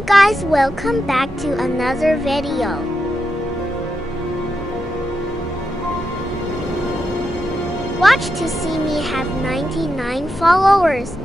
Hey guys, welcome back to another video. Watch to see me have 99 followers.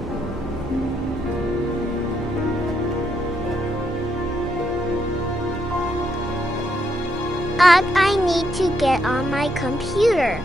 Ugh, I need to get on my computer.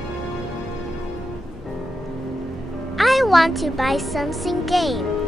I want to buy something game.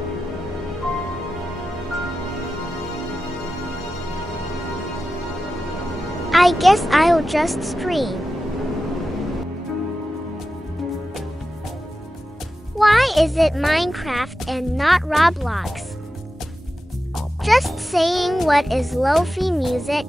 I guess I'll just scream. Why is it Minecraft and not Roblox? Just saying what is Lo-fi music?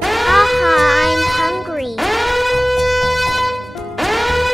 I'm hungry.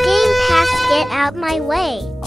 Game Pass, get out my way.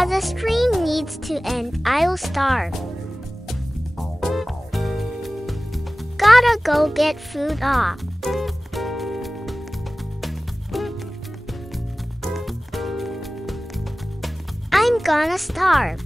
Ah, the stream needs to end. I'll starve. Gotta go get food off. I'm gonna starve.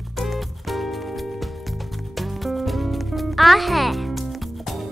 Ah, hey.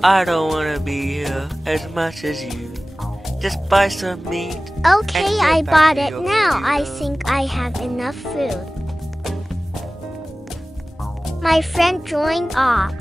I don't wanna be here as much as you. Just buy some meat. Okay, I bought it now. I think I have enough food. My friend joined off.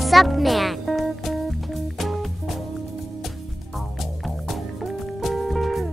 Sup, man?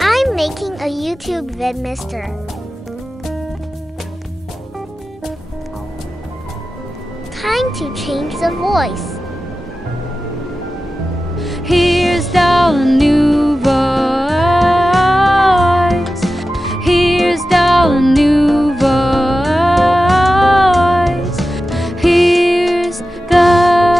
I'm making a YouTube vid, mister. Time to change the voice. Here's the new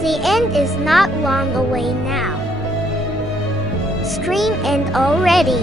The end is not long away now. Stream end already.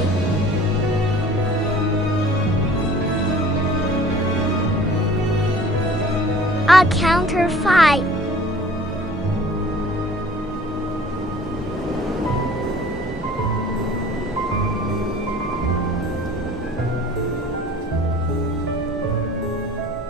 A counter five.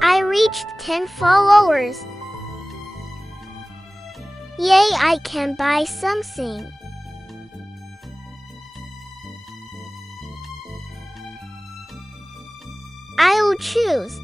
I reached 10 followers. Yay, I can buy something. I'll choose.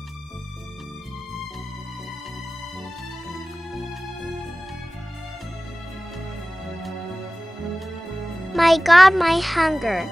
My god, my hunger.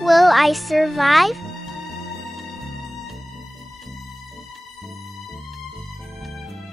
Will I survive?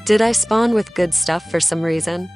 Did I spawn with good stuff for some reason?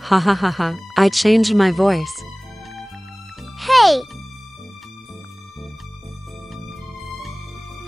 Ha ha ha ha, I changed my voice. Hey!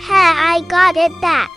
Hey, I got it back.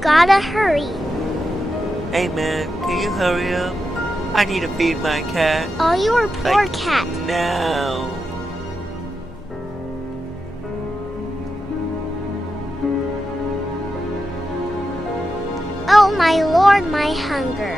Gotta hurry. Hey man, can you hurry up? I need to feed my cat. Oh, you're a poor Like, cat. Now. Oh, my lord, my hunger.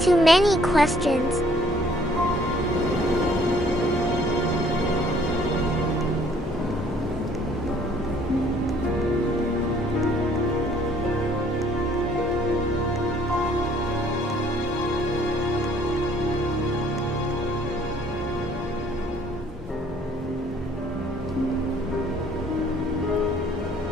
Too many questions.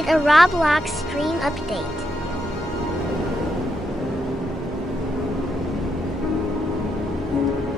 Need a Roblox stream update.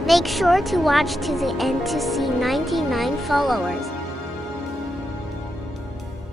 Make sure to watch to the end to see 99 followers.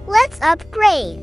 Let's upgrade.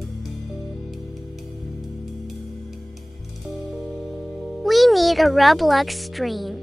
We need a Roblox stream.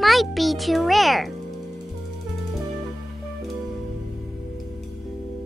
Might be too rare.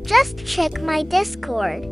Just check my Discord.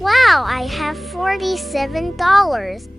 Wow, I have $47.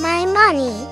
My money.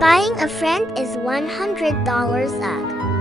Buying a friend is $100 up.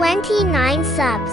29 subs.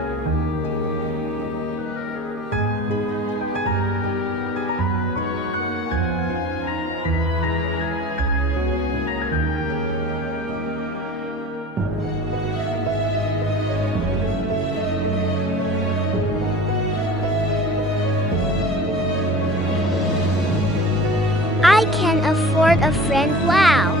I can afford a friend. Wow.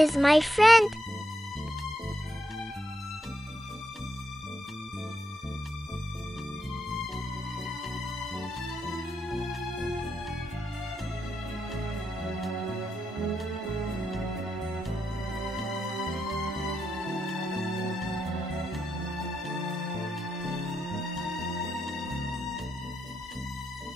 Is my friend?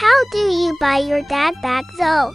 How do you buy your dad back though?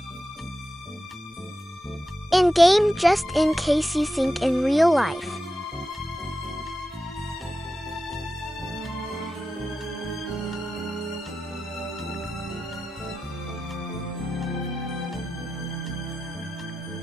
In game, just in case you think in real life.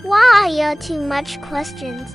Why are too much questions?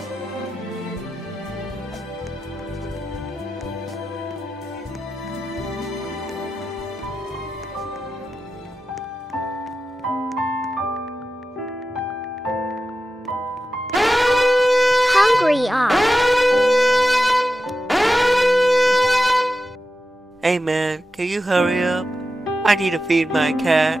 Can you hurry up? I need to feed my cat.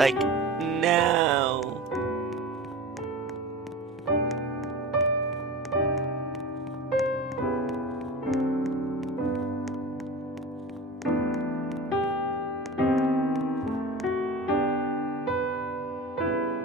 Like, now.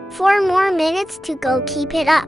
Four more minutes to go. Keep it up.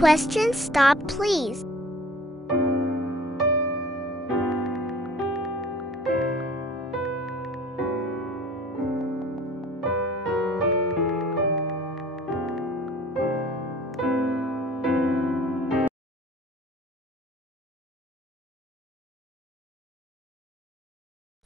Question stop, please.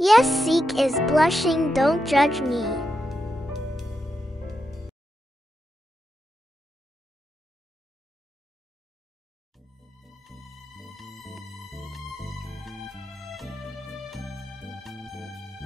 Yes, seek is blushing, don't judge me.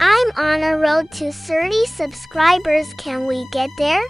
I'm on a road to 30 subscribers. Can we get there?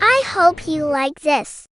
I hope you like this.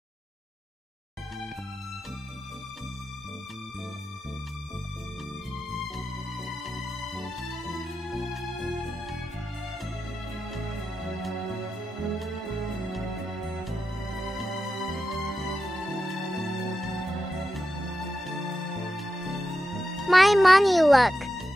My money look.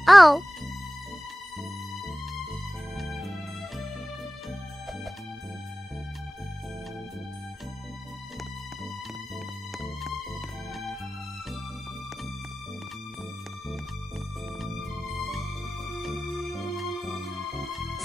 Oh.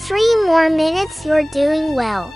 Three more minutes, you're doing well.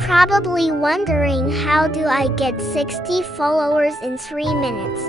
Probably wondering how do I get 60 followers in 3 minutes?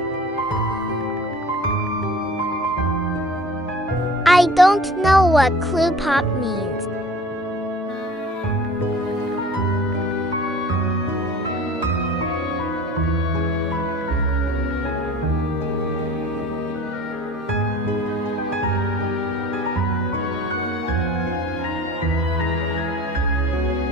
I don't know what clue pop means.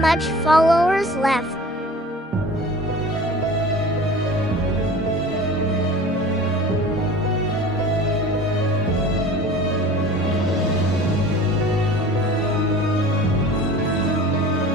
Much followers left.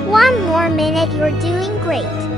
One more minute, you're doing great.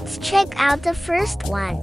Let's check out the first one.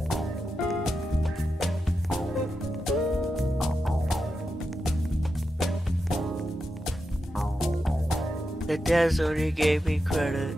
The devs only gave me credit,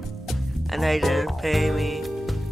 and they didn't pay me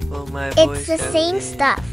for my It's voice the same stuff.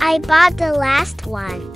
I bought the last one.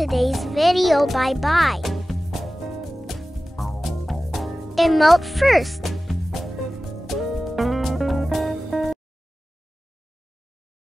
Today's video. Bye bye. Emote first.